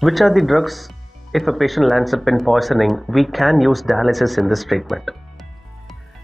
Which are the drugs if a patient lands up in poisoning, we can use dialysis in this treatment.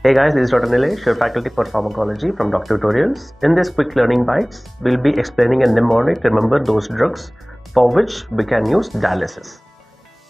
Hey guys, this is Dr. Nilesh, your faculty for pharmacology from DocTutorials. In this quick learning bytes, we'll be explaining a mnemonic remember those drugs for which we can use dialysis.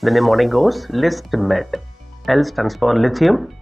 The mnemonic goes list med. L stands for lithium,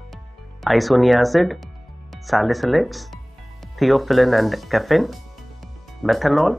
isoniazid, salicylates, theophylline and caffeine, methanol,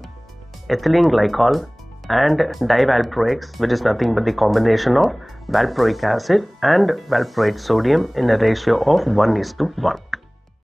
ethylene glycol, and divalproex which is nothing but the combination of valproic acid and valproate sodium in a ratio of 1 is to 1.